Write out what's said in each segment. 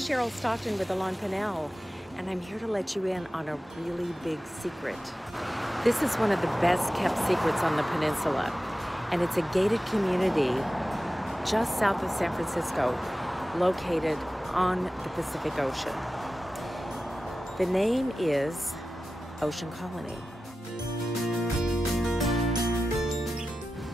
is Cheryl Stockton with Alain Pinel, and I'm here to let you in on a really big secret. This is one of the best kept secrets on the peninsula, and it's a gated community just south of San Francisco, located on the Pacific Ocean. The name is Ocean Colony.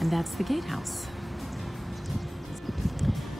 And that's the gatehouse.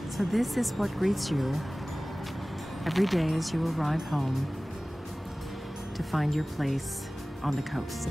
So this is what greets you every day as you arrive home to find your place on the coast.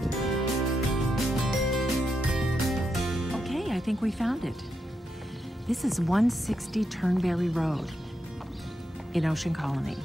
Okay, I think we found it. This is 160 Turnberry Road in Ocean Colony.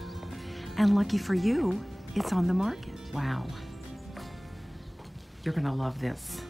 And lucky for you, it's on the market. Wow. You're gonna love this.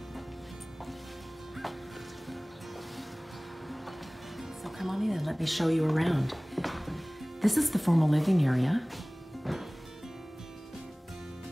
So come on in and let me show you around. This is the formal living area.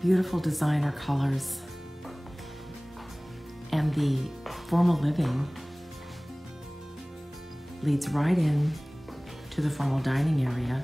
Beautiful designer colors. And the formal living leads right in to the formal dining area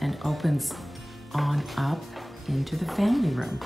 and opens on up into the family room.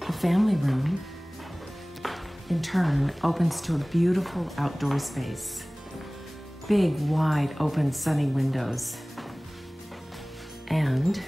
The family room, in turn, opens to a beautiful outdoor space. Big, wide, open, sunny windows. And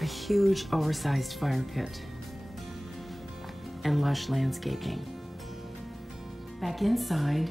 a huge, oversized fire pit and lush landscaping. Back inside,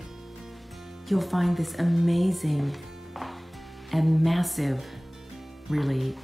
you'll find this amazing and massive, really,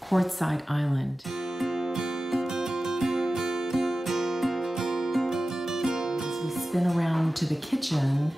quartzite island. As we spin around to the kitchen,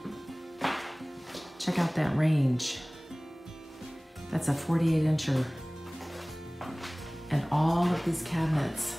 check out that range. That's a 48 incher. And all of these cabinets,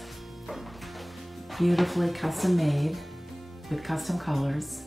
beautifully custom made with custom colors.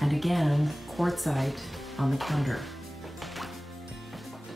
And again, quartzite on the counter.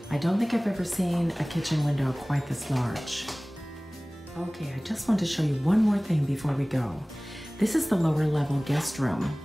I don't think I've ever seen a kitchen window quite this large. Okay, I just want to show you one more thing before we go. This is the lower level guest room.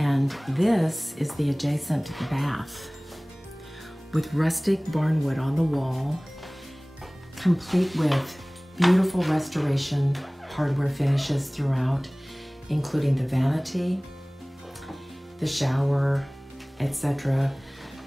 And this is the adjacent bath with rustic barnwood on the wall, complete with beautiful restoration hardware finishes throughout, including the vanity, the shower, etc.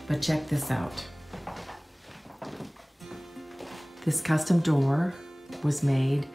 But check this out. This custom door was made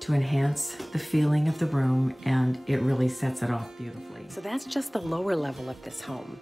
to enhance the feeling of the room and it really sets it off beautifully. So that's just the lower level of this home.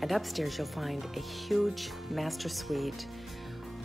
And upstairs you'll find a huge master suite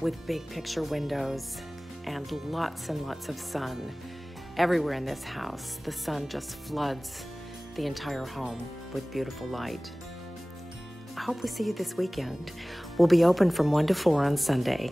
with big picture windows and lots and lots of sun everywhere in this house. The sun just floods the entire home with beautiful light. I hope we see you this weekend. We'll be open from 1 to 4 on Sunday.